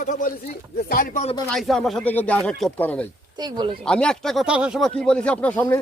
কথা বলেছি যে চার পাঁচবার আইসা আমার সাথে সাক্ষাৎ করে নাই। ঠিক বলেছেন আমি একটা কথা আসার সময় কি বলেছি আপনার সামনে?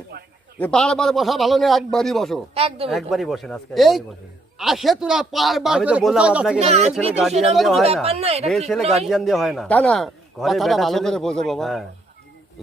যে বারবার বসা ভালো না একবারই বসো। একদম একবারই বসেন আজকে এই আসে তোরা বারবার আমি তো বললাম আপনাকে মেয়ে ছেলে নামক হয় না। মেয়ে ছেলে দেওয়া হয় না। তা না ঘরে কথাটা বেটা ভালো করে বোঝো বাবা। হ্যাঁ।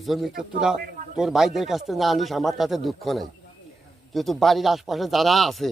জমি তো তোরা তোর ভাইদের কাছ থেকে না আনিস আমার তাতে দুঃখ নাই। কিন্তু বাড়ির আশপাশে যারা আছে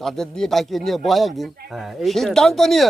তাদের দিয়ে ডাইকে নিয়ে বয় একদিন। হ্যাঁ সিদ্ধান্ত নিয়ে।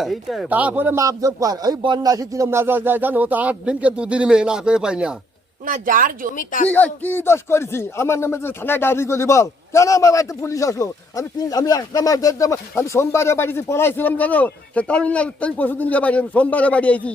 তারপরে মাপ জব কর। ওই বন্যা আসে কিরম মেজাজ যায় জানো ও তো আট দিনকে দুদিন মেয়ে না করে পাই না। না যার জমি ঠিক আছে কি দোষ করেছি? আমার নামে যে থানায় ডায়েরি বল। কেন আমার বাড়িতে পুলিশ আসলো? আমি আমি একটা মাস দেড়টা মাস আমি সোমবারে বাড়িতে পড়াইছিলাম জানো? সে তামিলনাড়ু বাড়ি আমি সোমবারে বাড়ি আইছি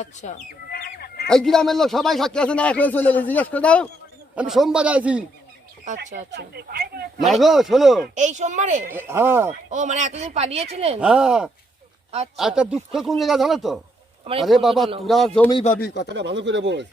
আচ্ছা। এই গ্রামের লোক সবাই সাক্ষী আছে না করে চলে গেছে। জিজ্ঞেস করে দাও আমি সোমবারে আইছি। আচ্ছা আচ্ছা। না গো শোনো। এই সোমবারে? হ্যাঁ। ও মানে এতদিন পালিয়েছিলেন? হ্যাঁ। আচ্ছা। একটা দুঃখ কোন জায়গা জানো তো? আরে বাবা তোরা জমি পাবি কথাটা ভালো করে বোঝ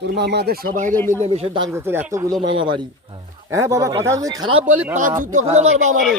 তোর মামাদের সবাই মিলে মিশে ডাক দে তোর এতগুলো মামা বাড়ি। হ্যাঁ। হ্যাঁ বাবা কথা যদি খারাপ বলি আপনি যুদ্ধ করে মারবা আমারে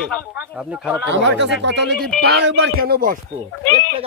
আপনি খারাপ আমার কাছে। কথা নাকি বারবার কেন বসবো?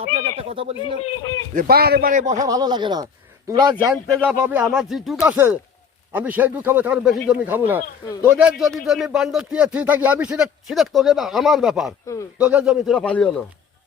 আপনাকে একটা কথা বলিস না। যে বারবারে বসা ভালো লাগে না। তোরা জানতে যা পাবি আমার যেটুক আছে আমি সেইটুক খাব তার বেশি জমি খাব না। তোদের যদি জমি বান্ধব দিয়ে ঠিক থাকি আমি সেটা সেটা বা- আমার ব্যাপার। তোদের জমি তোরা পালিয়ে হলো।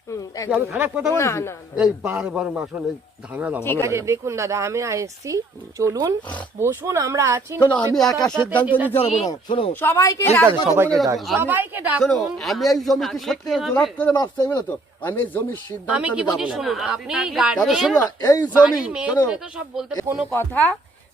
হুম, আমি খারাপ কথা না, বলছি? না, না। এই বারবার মাসন এই ঝামেলা ঠিক আছে দেখুন দাদা আমি এসছি চলুন বসুন আমরা আছি শোনো, আমি একা সিদ্ধান্ত নিতে পারব না, শোনো। সবাইকে ঠিক আছে, ডাকুন। সবাইকে সবাইকে ডাকুন। আমি এই জমি কি সত্যি জোলাপ করে মাপ চাইবে না তো? আমি জমির সিদ্ধান্ত আমি কি বলছি শুনুন আপনি কেন এই জমি, শোনো। সব বলতে কোনো কথা।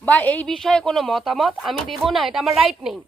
বা এই বিষয়ে কোনো মতামত আমি দেব না এটা আমার রাইট নেই।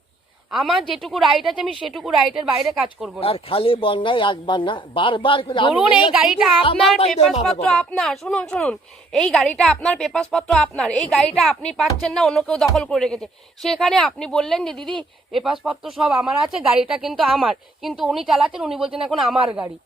আমার যেটুকু রাইট আছে আমি সেটুকু রাইটের বাইরে কাজ করব না। আর খালি বন্যায় একবার না বারবার করে ধরুন এই গাড়িটা আপনার বাড়িতে পত্র আপনার শুনুন শুনুন। এই গাড়িটা আপনার পেপার পত্র আপনার এই গাড়িটা আপনি পাচ্ছেন না অন্য কেউ দখল করে রেখেছে। সেখানে আপনি বললেন যে দিদি পেপার পত্র সব আমার আছে গাড়িটা কিন্তু আমার। কিন্তু উনি চালাচ্ছেন উনি বলছেন এখন আমার গাড়ি।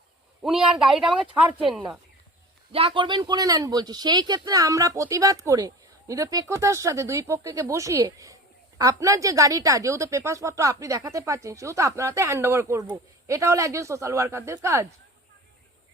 উনি আর গাড়িটা আমাকে ছাড়ছেন না। যা করবেন করে নেন বলছি। সেই ক্ষেত্রে আমরা প্রতিবাদ করে নিরপেক্ষতার সাথে দুই পক্ষকে বসিয়ে আপনার যে গাড়িটা, যেহেতু পেপার পত্র আপনি দেখাতে পাচ্ছেন, সেহেতু আপনার হাতে হ্যান্ড ওভার করব। এটা হলো একজন সোশ্যাল ওয়ার্কারদের কাজ।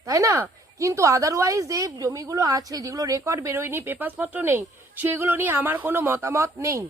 তাই না? কিন্তু আদারওয়াইজ যে জমিগুলো আছে, যেগুলো রেকর্ড বেরোয়নি পেপার পত্র নেই, সেগুলো নিয়ে আমার কোনো মতামত নেই।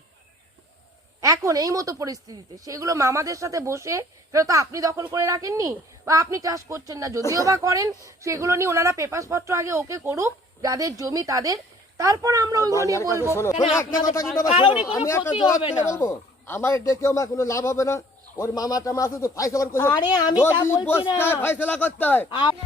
এখন এই মতো পরিস্থিতিতে সেগুলো মামাদের সাথে বসে, সেটা তো আপনি দখল করে রাখেননি বা আপনি চাষ করছেন না, যদিও বা করেন, সেগুলো নিয়ে ওনারা পেপার পত্র আগে ওকে করুক, যাদের জমি তাদের তারপর আমরা ওইগুলো নিয়ে বলব। কাছে শোনো, শোনো, একটা কথা কি বাবা, শোনো, কোনো আমি একটা ক্ষতি জবাব হবে করে না। বলব আমার ডেকেও আমার কোনো লাভ হবে না। ওর মামা টামা আছে তো ফাইসলা করে আরে আমি তা বলছি না। ফাইসলা করতে হয়। আপ-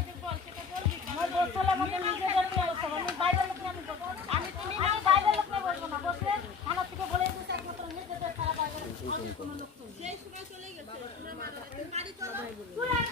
আমার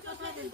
জানাবে না, কোথায় দেবে।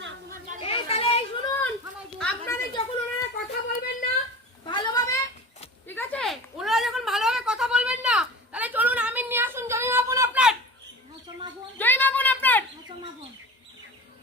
না, তোমার এই তাহলে এই শুনুন আপনাদের যখন ওনারা কথা বলবেন না ভালোভাবে ঠিক আছে ওনারা যখন ভালোভাবে কথা বলবেন না তাহলে চলুন আমিন নিয়ে আসুন জমি মাপুন আপনার আচ্ছা, মা বোন, জমি মাপুন আপনার আচ্ছা, মা বোন।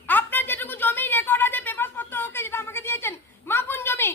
আপনার যেটুকু জমি রেকর্ড আছে পেপার পত্র ওকে যেটা আমাকে দিয়েছেন মাপুন জমি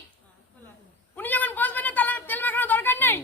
উনি যখন বসবেন না তাহলে তেল মাখানোর দরকার নেই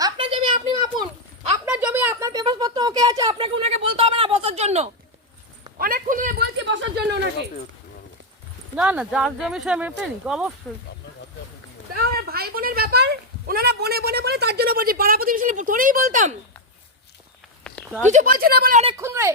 আপনার জমি আপনি মাপুন আপনার জমি আপনার পেপার পত্র ওকে আছে আপনাকে ওনাকে বলতে হবে না বসার জন্য অনেকক্ষণ ধরে বলছি বসার জন্য ওনাকে না যার জমি সে মেপে নিক অবশ্যই। ভাই বোনের ব্যাপার ওনারা বনে বনে বলে তার জন্য বলছি পাড়া প্রতিবেশী ধরেই বলতাম। কিছু বলছি না বলে অনেকক্ষণ ধরে।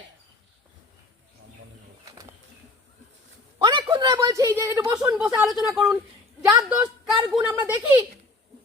অনেকক্ষণ ধরে বলছি যে একটু বসুন বসে আলোচনা করুন। যার দোষ কার গুণ আমরা দেখি।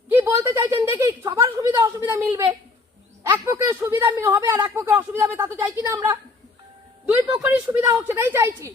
কি বলতে চাইছেন দেখি। সবার সুবিধা অসুবিধা মিলবে। এক পক্ষের সুবিধা হবে আর এক পক্ষের অসুবিধা হবে তা তো চাইছি না আমরা। দুই পক্ষেরই সুবিধা হোক সেটাই চাইছি।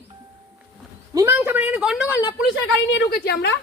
মীমাংসা মানে এখানে গন্ডগোল না? পুলিশের গাড়ি নিয়ে ঢুকেছি আমরা।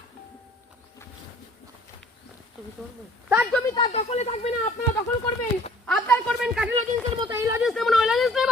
তার জমি তার দখলে থাকবে না আপনারা দখল করবেন। আবদার করবেন কাঠি লজেন্সের মতো এই লজেন্স নেব না ওই লজেন্স নেব।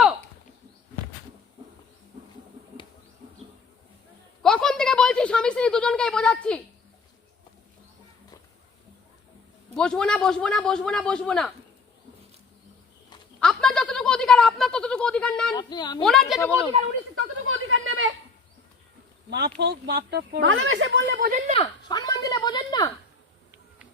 কখন থেকে বলছি স্বামী স্ত্রী দুজনকেই বোঝাচ্ছি। বসবো না বসবো না বসবো না বসবো না। আপনার যতটুকু অধিকার আপনার ততটুকু অধিকার নেন। ওনার যেটুকু অধিকার উনি ততটুকু অধিকার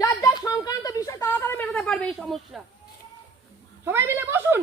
যার যার সংক্রান্ত বিষয় তারা তারা পারবে এই সমস্যা। সবাই মিলে বসুন।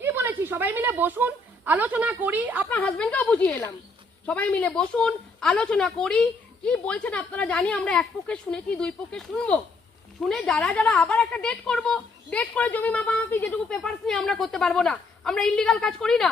কি বলেছি? সবাই মিলে বসুন, আলোচনা করি। আপনার হাজবেন্ডকেও বুঝিয়ে এলাম। সবাই মিলে বসুন, আলোচনা করি। কি বলছেন আপনারা জানি, আমরা এক পক্ষে শুনেছি, দুই পক্ষে শুনব। শুনে যারা যারা আবার একটা ডেট করব। ডেট করে জমি মাপামাপি যেটুকু পেপারস নিয়ে আমরা করতে পারব না। আমরা ইলিগাল কাজ করি না।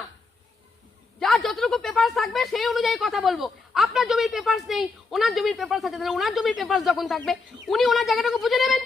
যার যতটুকু পেপারস থাকবে, সেই অনুযায়ী কথা বলব। আপনার জমির পেপারস নেই, ওনার জমির পেপার তাহলে ওনার জমির পেপারস যখন থাকবে উনি ওনার জায়গাটাকে বুঝে নেবেন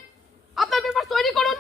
আপনার পেপারস তৈরি করুন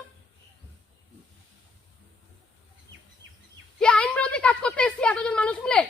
কি আইন বিরোধী কাজ করতে এসছি এতজন মানুষ মিলে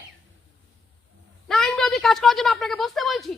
না আইন বিরোধী কাজ করার জন্য আপনাকে বসতে বলছি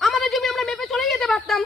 আমাদের জমি আমরা মেপে চলে যেতে পারতাম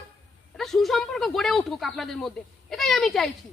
এটা সুসম্পর্ক গড়ে উঠুক আপনাদের মধ্যে এটাই আমি চাইছি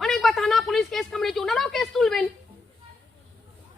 অনেকবার থানা পুলিশ কেস কামড়েছে ওনারাও কেস তুলবেন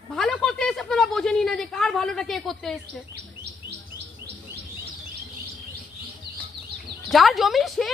ভালো করতে এসে আপনারা বোঝেনি না যে কার ভালোটা কে করতে এসছে যার জমি সে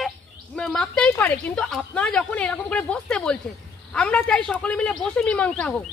ম- মাপতেই পারে কিন্তু আপনারা যখন এরকম করে বসতে বলছে আমরা চাই সকলে মিলে বসে মীমাংসা হোক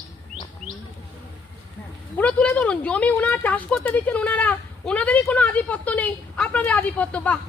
পুরো তুলে ধরুন, জমি ওনারা চাষ করতে দিচ্ছেন ওনারা ওনাদেরই কোনো আধিপত্য নেই, আপনাদের আধিপত্য, বাহ।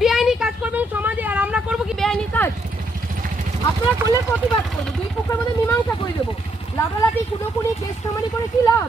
বেআইনি কাজ করবেন সমাজে, আর আমরা করব কি বেআইনি কাজ? আপনারা করলে প্রতিবাদ করব, দুই পক্ষের মধ্যে মীমাংসা করে দেবো। লাফালাফি কুটোকুনি কেস কামারি করে কি লাভ?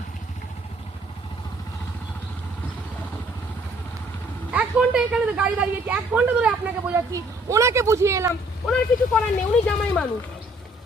এক ঘণ্টা এখানে গাড়ি দাঁড়িয়েছে, এক ঘণ্টা ধরে আপনাকে বোঝাচ্ছি, ওনাকে বুঝিয়ে এলাম, ওনার কিছু করার নেই, উনি জামাই মানুষ।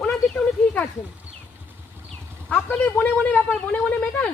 ওনার দিকটা উনি ঠিক আছেন। আপনাদের বনে বনে ব্যাপার বনে বনে মেটান।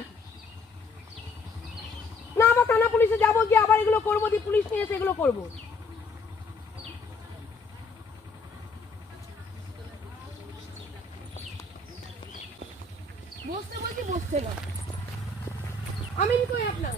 না আবার থানা পুলিশে যাব, গিয়ে আবার এগুলো করব, দিয়ে পুলিশ নিয়ে এসে এগুলো করব। না। আমি তো আপনার।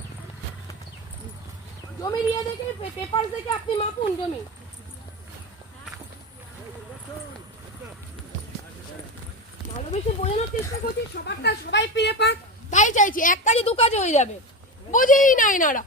জমি নিয়ে দেখে পেপার দেখে আপনি মাপুন জমি। ভালোবেসে চেষ্টা করছি সবারটা সবাই পেয়ে পাক তাই চাইছি এক কাজে দু কাজে হয়ে যাবে। বোঝেই না এনারা।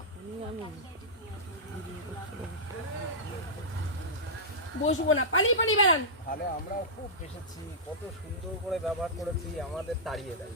বসবো না পালিয়ে পালিয়ে বেড়ান। তাহলে আমরাও খুব বেসেছি কত সুন্দর করে ব্যবহার করেছি আমাদের তাড়িয়ে দেয়।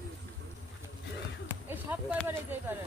এই সব কয়বার এই জায়গায়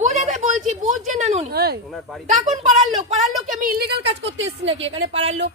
বোঝাতে বলছি না নুনি। এই। ডাকুন পাড়ার লোক পাড়ার লোককে আমি ইলিগাল কাজ করতে এসেছি নাকি এখানে পাড়ার লোক?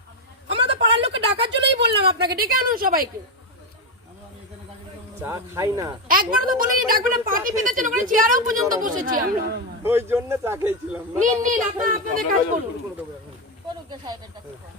আমরা তো পাড়ার লোককে ডাকার জন্যই বললাম আপনাকে ডেকে আনুন সবাইকে। চা খাই না। একবার তো বলিনি ডাকবেন না পার্টি পেতেছেন ওখানে চেয়ারেও পর্যন্ত বসেছি আমরা। ওই জন্য চা খেয়েছিলাম। নিন নিন আপনারা আপনাদের কাজ করুন। করুক গে সাহেবের কাছে। ফোন।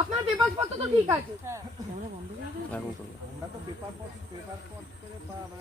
আপনার পেপার পত্র তো ঠিক আছে।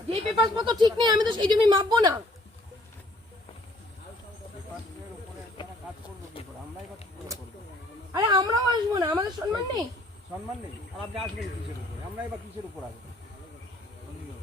যে পেপার পত্র ঠিক নেই আমি তো সেই জমি মাপবো না। আরে আমরাও আসব না আমাদের সম্মান নেই। সম্মান নেই? আর আপনি আসবেন কিসের উপরে? আমরা এবার কিসের উপর আসব?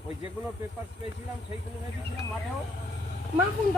ওই যেগুলো পেপার পেয়েছিলাম, সেইগুলো রেখেছিলাম মাঠেও। মা কোন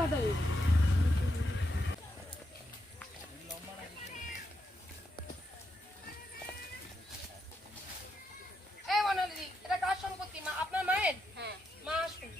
এই বনালি এটা কার সম্পত্তি মা আপনার মায়ের হ্যাঁ মা আসুন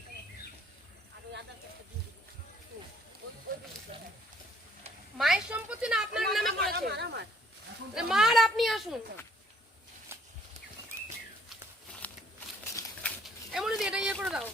মায়ের সম্পত্তি না আপনার নামে করেছে এ, মা আর আপনি আসুন এমন এটা ইয়ে করে দাও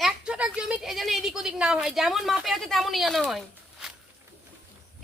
এক ছটাক জমি যেন এদিক ওদিক না হয়। যেমন মাপে আছে তেমনই যেন হয়।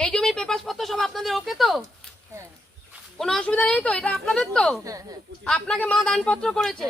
এই জমির পেপার পত্র সব আপনাদের ওকে তো? কোনো অসুবিধা নেই তো? এটা আপনাদের তো? আপনাকে মা দানপত্র করেছে।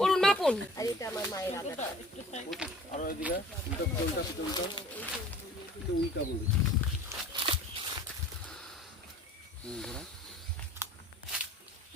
করুন মাপুন।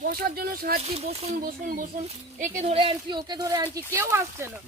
বসার জন্য সাহায্য বসুন বসুন বসুন। একে ধরে আনছি ওকে ধরে আনছি কেউ আসছে না।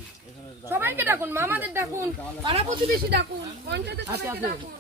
সবাইকে ডাকুন মামাদের ডাকুন পাড়া প্রতিবেশী ডাকুন পঞ্চায়েতের সবাইকে ডাকুন।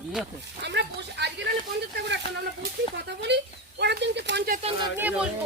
আমরা আজকে নাহলে পঞ্চায়েত থাকব রাখতাম না, আমরা বসেই কথা বলি পরের দিনকে পঞ্চায়েত তন্ত্র নিয়ে বসবো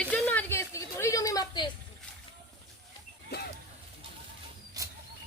এর জন্য আজকে এসছি কি তোরই জমি মাপতে এসছি।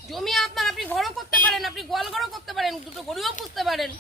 জমি আপনার আপনি ঘরও করতে পারেন আপনি গোয়াল ঘরও করতে পারেন দুটো গরুও পুষতে পারেন।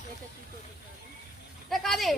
এটা কাদের?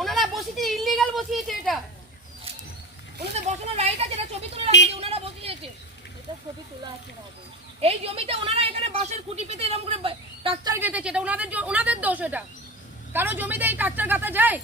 ওনারা বসিয়েছে ইলিগাল বসিয়েছে এটা। ওনাদের বসানোর রাইট আছে এটা ছবি তুলে রাখছে ওনারা বসিয়েছে। এটা ছবি তোলা আছে এই জমিতে ওনারা এখানে বাঁশের খুঁটি পেতে এরকম করে ট্রাকচার গেঁথেছে এটা ওনাদের ওনাদের দোষ এটা। কারও জমিতে এই ট্রাকচার গাঁথা যায়?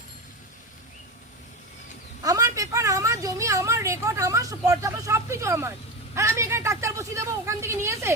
আমার পেপার আমার জমি আমার রেকর্ড আমার পর্যাপ্ত সব কিছু আমার। আর আমি এখানে ট্রাকচার বসিয়ে দেবো ওখান থেকে নিয়ে এসে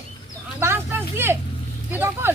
বাঁশ টাস দিয়ে? কি দখল?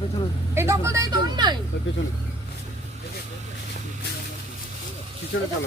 পেছনে এই দখলদারি তো অন্যায় পেছনে। পিছনে চলো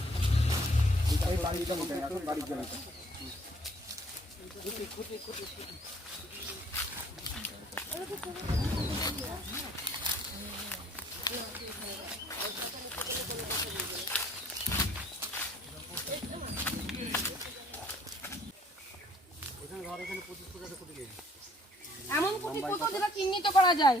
এমন খুঁটি কোথাও যেটা চিহ্নিত করা যায়।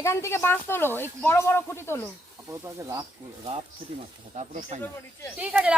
এখান থেকে বাঁশ তোলো বড় বড় খুঁটি তোলো। ঠিক আছে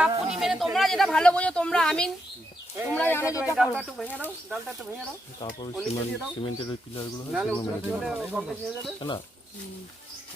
মেরে তোমরা যেটা ভালো বোঝো তোমরা আমিন। তোমরা জানো যেটা করো। একটু ভেঙে দাও ডালটা একটু ভেঙে দাও তারপর সিমেন্ট সিমেন্টের ওই পিলারগুলো নাহলে সেগুলো মেরে দিলাম গঙ্গে দিয়ে যাবে। তাই না?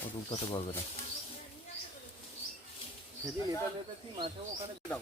ও উল্টাতে পারবে না। সেদিন এটা যেতে কি মাঠে ওখানে দাও।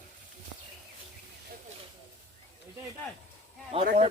আর একটা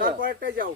তারপর একটাই যাও।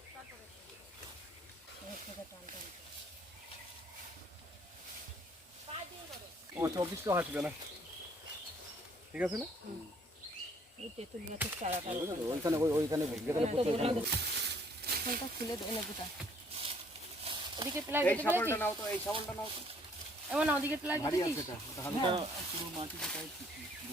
ও চব্বিশ তো হাসবে না। ঠিক আছে না? ওইখানে ওইখানে খুলে দেবে নাকিটা ওদিকে এই শাবলটা নাও তো এই শাবলটা নাও তো। এমন না ওদিকে এটা। ওটা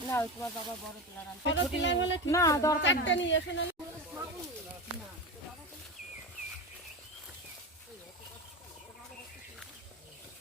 না তোমার বাবা বড় প্লাই আনছে। না দরকার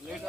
নেই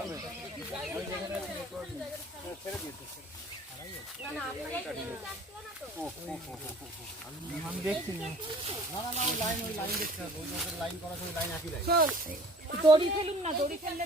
দড়ি ফেলুন না দড়ি ফেললে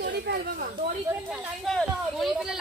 দড়ি ফেল বাবা দড়ি ফেললে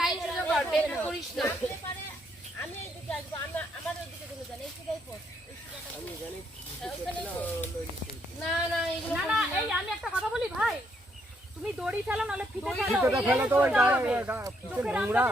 করিস না আমি না না না না, এই, আমি একটা কথা বলি, ভাই। তুমি দড়ি ফেলো নাহলে ফিতে ফেলো ফিতেটা ফেলো তো গায়ে ফিতে নোংরা।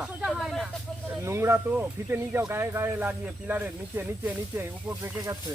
নোংরা তো ফিতে নিয়ে যাও গায়ে গায়ে লাগিয়ে পিলারের নিচে নিচে নিচে উপর বেঁকে গেছে।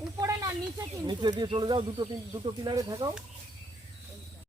উপরে না নিচে নিচে দিয়ে চলে যাও দুটো তিন- দুটো পিলারে ঠেকাও।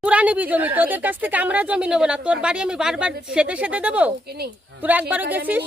তোরা নিবি জমি তোদের কাছ থেকে আমরা জমি নেব না। তোর বাড়ি আমি বারবার সেতে সেতে দেবো? তোরা একবারও গেছিস?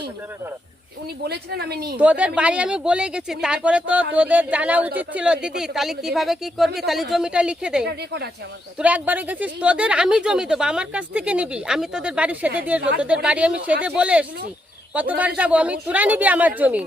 উনি বলেছিলেন আমি নিই। তোদের বাড়ি আমি বলে গেছি তারপরে তো তোদের জানা উচিত ছিল দিদি তাহলে কীভাবে কি করবি? তাহলে জমিটা লিখে দে। রেকর্ড আছে আমার কাছে। তোরা একবারও গেছিস তোদের আমি জমি দেবো আমার কাছ থেকে নিবি। আমি তোদের বাড়ি সেদে দিয়ে দেবো তোদের বাড়ি আমি সেদে বলে এসছি। কতবার যাব? আমি তোরা নিবি আমার জমি।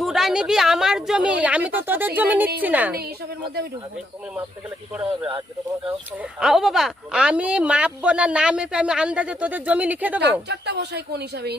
তোরা নিবি আমার জমি আমি তো তোদের জমি নিচ্ছি না। এইসবের মধ্যে আমি আও বাবা আমি মাপবো না না মেপে আমি আন্দাজে তোদের জমি লিখে দেবো? বসাই কোন হিসাবে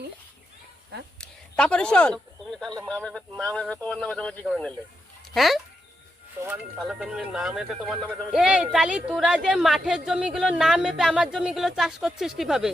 তারপরে শোন। হ্যাঁ? এই তাহলে তোরা যে মাঠের জমিগুলো না মেপে আমার জমিগুলো চাষ করছিস কীভাবে?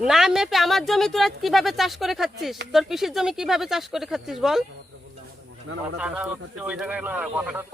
না মেপে আমার জমি তোরা কীভাবে চাষ করে খাচ্ছিস? তোর পিসির জমি কীভাবে চাষ করে খাচ্ছিস বল?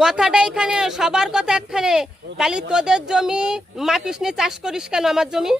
কথাটা এখানে সবার কথা একখানে। তাহলে তোদের জমি মাপিস নিয়ে চাষ করিস কেন আমার জমি?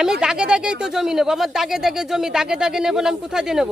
আমি দাগে দাগেই তো জমি নেব আমার দাগে দাগে জমি দাগে দাগে নেব না আমি কোথায় দিয়ে নেব?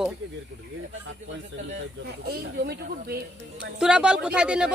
তোরা বল কোথায় দিয়ে নেব?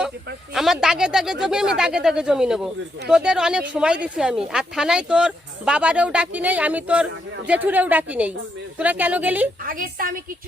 আমার দাগে দাগে জমি, আমি দাগে দাগে জমি নেব। তোদের অনেক সময় দিছি আমি। আর থানায় তোর বাবারেও ডাকি নেই, আমি তোর জেঠুরেও ডাকি নেই। তোরা কেন গেলি?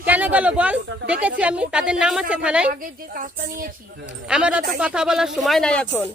কেন গেল বল? দেখেছি আমি, তাদের নাম আছে থানায়। আমার অত কথা বলার সময় নাই এখন।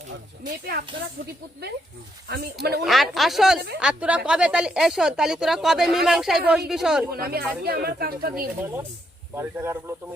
আর আসল, আর তোরা কবে তাহলে এসো তাহলে তোরা কবে মীমাংসায় বসবি শোন? আমি আজকে আমার কাজটা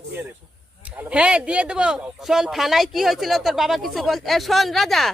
দিয়ে হ্যাঁ দিয়ে দেবো। শোন থানায় কি হয়েছিল তোর বাবা কিছু বল শোন রাজা।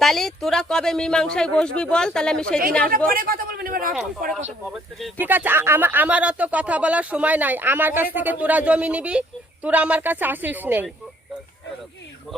তাহলে তোরা কবে মীমাংসায় বসবি বল তাহলে আমি সেই দিন ওটা আসব। পরে কথা বলবেন এবার রাখুন পরে কথা বলবেন ঠিক আছে আমার অত কথা বলার সময় নাই। আমার কাছ থেকে তোরা জমি নিবি তোরা আমার কাছে আসিস নেই।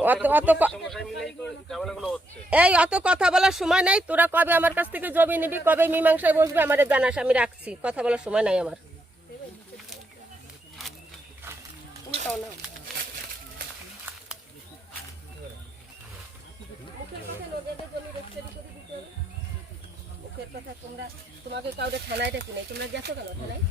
অত অত ক- এই অত কথা বলার সময় নাই। তোরা কবে আমার কাছ থেকে জমি নিবি কবে মীমাংসায় বসবি আমাদের জানাস আমি রাখছি। কথা বলার সময় নাই আমার। উল্টাও না। মুখের কথা তোমরা তোমাকে কাউকে থানায় ডাকি নাই। তোমরা গেছো কেন থানায়?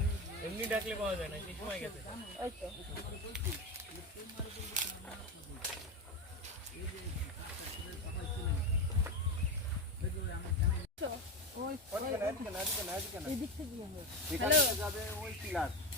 এমনি ডাকলে পাওয়া যায় না এই সময় গেছে। ওই তো।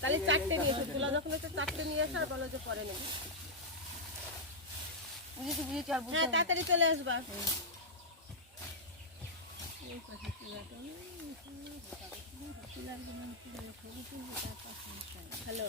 তাহলে চারটে নিয়ে এসো তুলা যখন হচ্ছে চারটে নিয়ে এসো আর বলো যে পরে নেবে। বুঝেছি বুঝেছি আর হ্যাঁ তাড়াতাড়ি চলে আসবা। হ্যালো?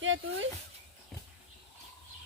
কে তুই?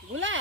ভুলা?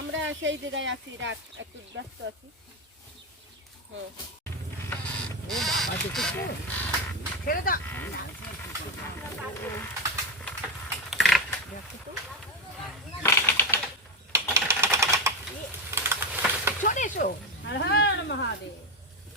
আমরা সেই জায়গায় আছি রাত একটু ব্যস্ত আছি।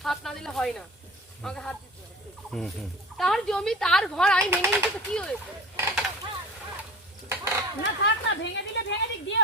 হাত না দিলে হয় না আমাকে হাত দিতে তার জমি তার ঘর আমি ভেঙে দিচ্ছি তো কি হয়েছে না থাক না ভেঙে দিলে ভেঙে দিক দিই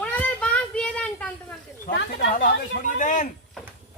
ওনাদের বাঁশ দিয়ে দেন টানতে টানতে থেকে হবে দেন।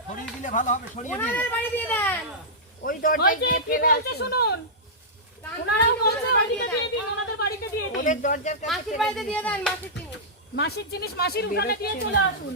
সরিয়ে দিলে ভালো হবে সরিয়ে দিন। বাড়ি দিয়ে দেন। ওই দরজায় গিয়ে কি ফেলে আসুন। শুনুন। ওনারাও বলছে ওনাদের বাড়ি ওদিকে দিয়ে দিন ওনাদের বাড়িতে দিয়ে দিন। ওদের দরজার কাছে মাসির বাড়িতে দিয়ে দেন মাসির জিনিস। মাসির জিনিস মাসির উঠানে দিয়ে চলে আসুন।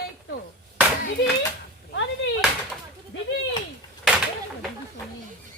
এই তো। দিদি ও দিদি দিদি।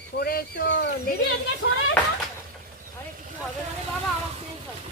সরে এসো দিদি এদিকে সরে এসো। আরে কিছু হবে না। বাবা আমার জিনিস আছে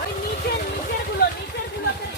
ওই নিচের নিচেরগুলো নিচের গুলোতে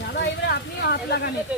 দাদা এবারে আপনিও হাত লাগান এতে।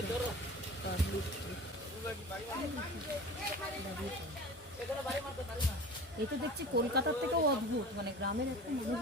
এই তো দেখছি কলকাতার থেকেও অদ্ভুত মানে গ্রামের একটা মানুষ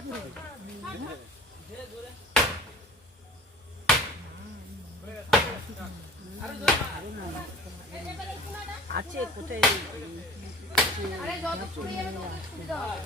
আছে কোথায় আরে যত ছড়িয়ে যাবে তত সুবিধা হবে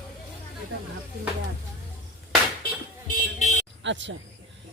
আচ্ছা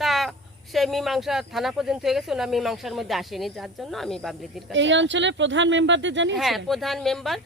তা সে মীমাংসা থানা পর্যন্ত হয়ে গেছে ওনার মীমাংসার মধ্যে আসেনি যার জন্য আমি বাবলিদির কাছে এই অঞ্চলের প্রধান মেম্বারদের হ্যাঁ প্রধান মেম্বার।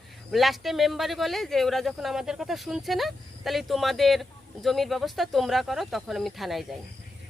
লাস্টে মেম্বারই বলে যে ওরা যখন আমাদের কথা শুনছে না তাহলে তোমাদের জমির ব্যবস্থা তোমরা করো তখন আমি থানায় যাই।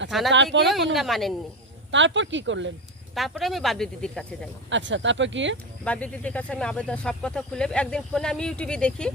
আচ্ছা, থানাতে গিয়ে ওনারা মানেননি। তারপর কি করলেন? তারপরে আমি বাবলি দিদির কাছে যাই। আচ্ছা তারপর গিয়ে? বাবলি দিদির কাছে আমি আবেদন সব কথা খুলে একদিন ফোনে আমি ইউটিউবে দেখি।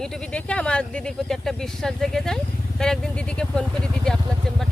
ইউটিউবে দেখে আমার দিদির প্রতি একটা বিশ্বাস জেগে যায়। তার একদিন দিদিকে ফোন করি দিদি আপনার থাকে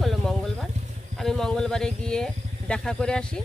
বলল মঙ্গলবার। আমি মঙ্গলবারে গিয়ে দেখা করে আসি।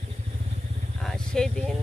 আর সেই দিন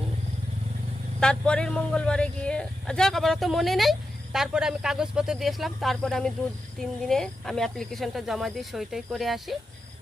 তারপরের মঙ্গলবারে গিয়ে যাক আমার তো মনে নেই। তারপরে আমি কাগজপত্র দিয়েছিলাম তারপরে আমি দু তিন দিনে আমি অ্যাপ্লিকেশনটা জমা দিই সইটাই করে আসি।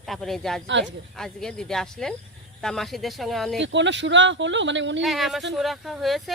তারপরে যে আজকে দিদি আসলেন। তা মাসিদের সঙ্গে অনেক কি কোনো সুরা হলো? মানে উনি হ্যাঁ আমার এসছেন? সুরাখা হয়েছে।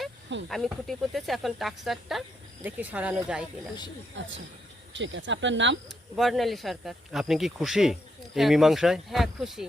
আমি খুঁটি করতেছি এখন টাক্সারটা দেখি সরানো যায় কিনা। আচ্ছা ঠিক আছে। আপনার নাম? বর্ণালী সরকার। আপনি কি খুশি? এই মীমাংসায়? হ্যাঁ খুশি।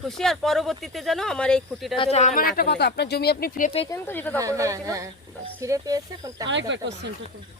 খুশি আর পরবর্তীতে যেন আমার এই খুঁটিটা আচ্ছা আমার একটা কথা আপনার জমি আপনি ফিরে পেয়েছেন তো যেটা দখল হ্যাঁ, ছিল হ্যাঁ, ফিরে পেয়েছে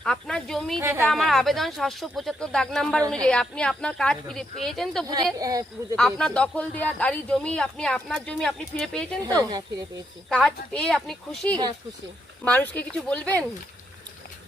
আপনার জমি হ্যাঁ, যেটা আমার আবেদন সাতশো পঁচাত্তর দাগ নাম্বার অনুযায়ী আপনি আপনার কাজ ফিরে পেয়েছেন তো বুঝে? হ্যাঁ, আপনার দখল দেওয়া দাঁড়ি জমি আপনি আপনার জমি আপনি ফিরে পেয়েছেন তো? হ্যাঁ ফিরে পেয়েছি। কাজ পেয়ে আপনি খুশি? হ্যাঁ খুশি। মানুষকে কিছু বলবেন?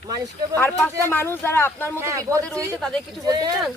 মানুষকে আর পাঁচটা মানুষ যারা আপনার মতো হ্যাঁ, বিপদে রয়েছে তাদের কিছু বলতে চান?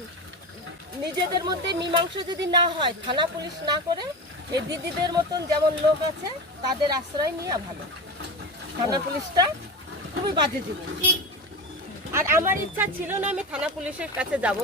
নিজেদের মধ্যে মীমাংসা যদি না হয় থানা পুলিশ না করে এই দিদিদের মতন যেমন লোক আছে তাদের আশ্রয় নিয়ে ভালো। থানা পুলিশটা খুবই বাজে জিনিস আর আমার ইচ্ছা ছিল না আমি থানা পুলিশের কাছে যাব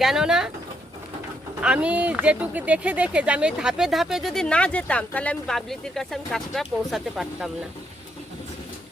কেননা আমি যেটুকু দেখে দেখে যে আমি ধাপে ধাপে যদি না যেতাম তাহলে আমি বাবলিতির কাছে আমি কাজটা পৌঁছাতে পারতাম না।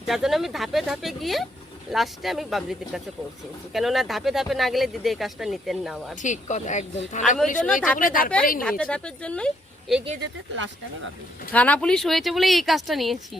যার জন্য আমি ধাপে ধাপে গিয়ে লাস্টে আমি বাবলিতির কাছে পৌঁছেছি। কেননা ধাপে ধাপে না গেলে দিদি এই কাজটা নিতেন না আমার ঠিক কথা একদম। আমি ওই জন্য ধাপে ধাপে ধাপে ধাপের জন্যই এগিয়ে যেতে লাস্টে আমি থানা পুলিশ হয়েছে বলে এই কাজটা নিয়েছি।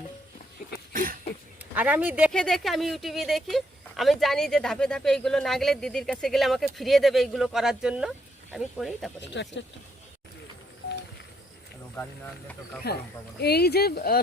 আর আমি দেখে দেখে আমি ইউটিউবে দেখি আমি জানি যে ধাপে ধাপে এইগুলো না গেলে দিদির কাছে গেলে আমাকে ফিরিয়ে দেবে এইগুলো করার জন্য। আমি করেই তারপরে এই যে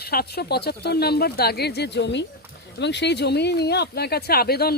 সাতশো পঁচাত্তর নম্বর দাগের যে জমি এবং সেই জমি নিয়ে আপনার কাছে আবেদন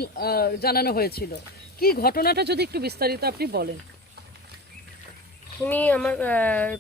জানানো হয়েছিল। কি ঘটনাটা যদি একটু বিস্তারিত আপনি বলেন। উনি আমার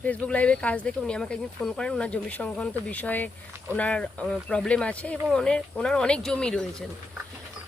ফেসবুক লাইভে কাজ দেখে উনি আমাকে একদিন ফোন করেন, ওনার জমি সংক্রান্ত বিষয়ে ওনার প্রবলেম আছে এবং অনেক, ওনার অনেক জমি রয়েছেন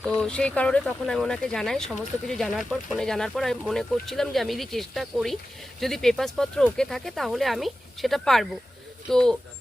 তো সেই কারণে তখন আমি ওনাকে জানাই, সমস্ত কিছু জানার পর ফোনে জানার পর আমি মনে করছিলাম যে আমি যদি চেষ্টা করি, যদি পেপারসপত্র ওকে থাকে, তাহলে আমি সেটা পারব। তো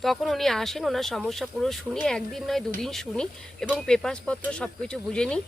তখন উনি আসেন, ওনার সমস্যা পুরো শুনি, একদিন নয়, দুদিন শুনি এবং পেপারসপত্র সব কিছু বুঝে নিই।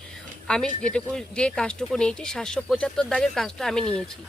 আমি যেটুকু, যে কাজটুকু নিয়েছি, সাতশো পঁচাত্তর দাগের কাজটা আমি নিয়েছি।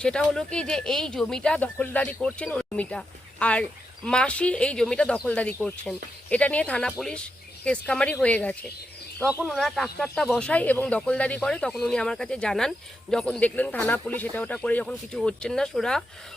সেটা হলো কি যে এই জমিটা দখলদারি করছেন ওই জমিটা, আর মাসি এই জমিটা দখলদারি করছেন। এটা নিয়ে থানা পুলিশ কেসকামারি হয়ে গেছে। তখন ওনারা ট্রাক্টারটা বসায় এবং দখলদারি করে, তখন উনি আমার কাছে জানান। যখন দেখলেন থানা পুলিশ এটা ওটা করে যখন কিছু হচ্ছে না সুরা,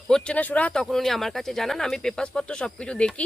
হচ্ছে না সুরা, তখন উনি আমার কাছে জানান, আমি পেপারসপত্র সব কিছু দেখি।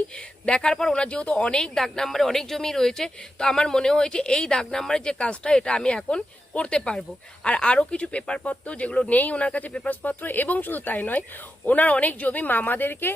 দেখার পর ওনার যেহেতু অনেক দাগ নাম্বারে অনেক জমি রয়েছে, তো আমার মনে হয়েছে এই দাগ নাম্বারের যে কাজটা এটা আমি এখন করতে পারব। আর আরও কিছু পেপারপত্র যেগুলো নেই ওনার কাছে পেপারসপত্র এবং শুধু তাই নয়, ওনার অনেক জমি মামাদেরকে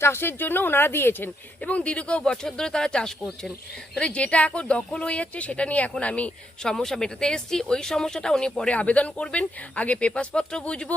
চাষের জন্য ওনারা দিয়েছেন এবং দীর্ঘ বছর ধরে তারা চাষ করছেন। তাহলে যেটা এখন দখল হয়ে যাচ্ছে সেটা নিয়ে এখন আমি সমস্যা মেটাতে এসেছি। ওই সমস্যাটা উনি পরে আবেদন করবেন। আগে পেপারসপত্র বুঝব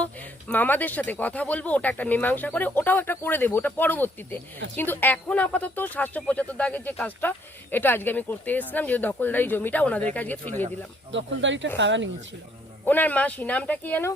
মামাদের সাথে কথা বলব ওটা একটা মীমাংসা করে ওটাও একটা করে দেবো ওটা পরবর্তীতে। কিন্তু এখন আপাতত সাতশো পঁচাত্তর দাগের যে কাজটা এটা আজকে আমি করতে এসেছিলাম যে দখলদারি জমিটা ওনাদেরকে আজকে ফিরিয়ে দিলাম। দখলদারিটা কারা নিয়েছিল? ওনার মাসি নামটা কি জানো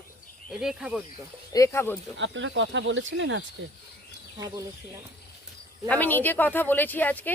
রেখাবদ্ধ। রেখাবদ্ধ। আপনারা কথা বলেছিলেন আজকে? হ্যাঁ বলেছিলাম। আমি নিজে কথা বলেছি আজকে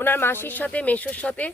ওনার মাসির সাথে মেসোর সাথে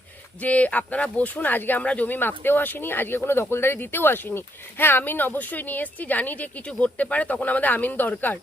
যে আপনারা বসুন আজকে আমরা জমি মাপতেও আসিনি আজকে কোনো দখলদারি দিতেও আসিনি। হ্যাঁ আমিন অবশ্যই নিয়ে এসেছি জানি যে কিছু ঘটতে পারে তখন আমাদের আমিন দরকার।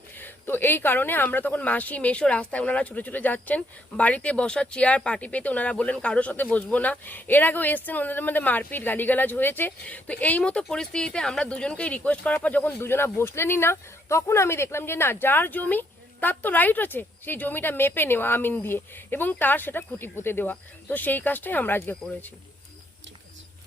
তো এই কারণে আমরা তখন মাসি মেসো রাস্তায় ওনারা ছুটে ছুটে যাচ্ছেন বাড়িতে বসার চেয়ার পার্টি পেতে ওনারা বললেন কারোর সাথে বসবো না। এর আগেও এসছেন ওনাদের মধ্যে মারপিট গালিগালাজ হয়েছে। তো এই মতো পরিস্থিতিতে আমরা দুজনকেই রিকোয়েস্ট করার পর যখন দুজনা বসলেনই না তখন আমি দেখলাম যে না যার জমি তার তো রাইট আছে। সেই জমিটা মেপে নেওয়া আমিন দিয়ে। এবং তার সেটা খুঁটি পুঁতে দেওয়া। তো সেই কাজটাই আমরা আজকে করেছি।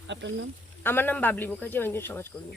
আপনার নাম? আমার নাম বাবলি মুখার্জি আমি একজন সমাজকর্মী।